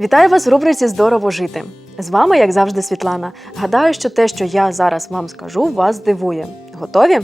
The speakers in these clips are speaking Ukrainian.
Вітаю вас в рубриці Здорово жити. З вами, як завжди, Світлана. Гадаю, що те, що я зараз вам скажу, вас здивує. Готові?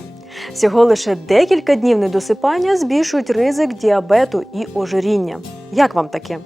Всього лише декілька днів недосипання збільшують ризик діабету і ожиріння. Як вам таке?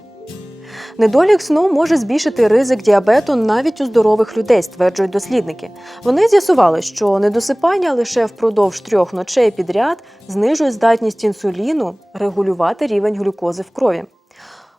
Недолік сну може збільшити ризик діабету навіть у здорових людей, стверджують дослідники. Вони з'ясували, що недосипання лише впродовж трьох ночей підряд знижує здатність інсуліну регулювати рівень глюкози в крові.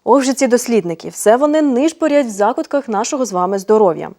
Ох ці дослідники, все вони нишпорять в закутках нашого з вами здоров'я.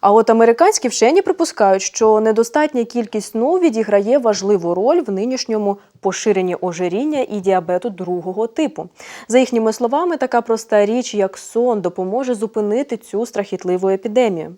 А от американські вчені припускають, що недостатня кількість сну відіграє важливу роль в нинішньому поширенні ожиріння і діабету другого типу. За їхніми словами, така проста річ, як сон, допоможе зупинити цю страхітливу епідемію.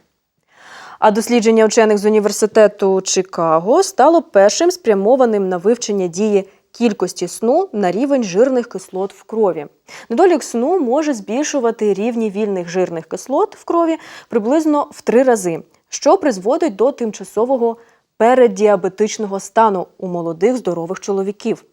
А дослідження вчених з університету Чикаго стало першим спрямованим на вивчення дії кількості сну на рівень жирних кислот в крові. Недолік сну може збільшувати рівні вільних жирних кислот в крові приблизно в три рази, що призводить до тимчасового переддіабетичного стану у молодих здорових чоловіків.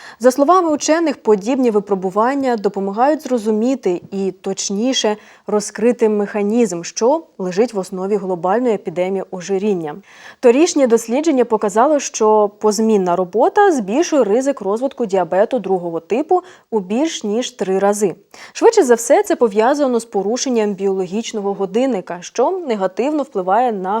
За словами учених, подібні випробування допомагають зрозуміти і точніше розкрити механізм, що лежить в основі глобальної епідемії ожиріння. Торішнє дослідження показало, що позмінна робота збільшує ризик розвитку діабету другого типу у більш ніж три рази. Швидше за все, це пов'язано з порушенням біологічного годинника, що негативно впливає на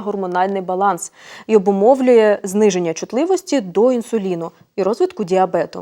гормональний баланс і обумовлює зниження чутливості до інсуліну і розвитку діабету.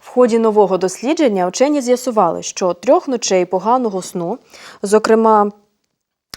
В ході нового дослідження вчені з'ясували, що трьох ночей поганого сну, зокрема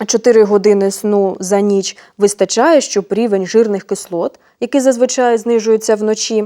4 години сну за ніч, вистачає, щоб рівень жирних кислот, який зазвичай знижується вночі,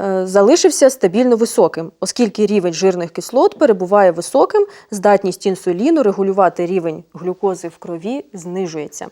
е, залишився стабільно високим, оскільки рівень жирних кислот перебуває високим, здатність інсуліну регулювати рівень глюкози в крові знижується.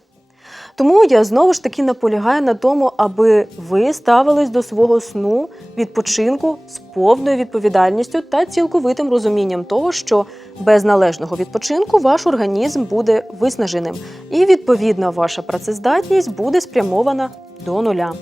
Тому я знову ж таки наполягаю на тому, аби ви ставились до свого сну відпочинку з повною відповідальністю та цілковитим розумінням того, що без належного відпочинку ваш організм буде виснаженим, і відповідно ваша працездатність буде спрямована до нуля.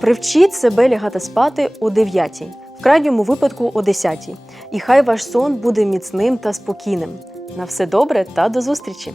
Привчіть себе лягати спати о 9, в крайньому випадку о 10. І хай ваш сон буде міцним та спокійним. На все добре та до зустрічі!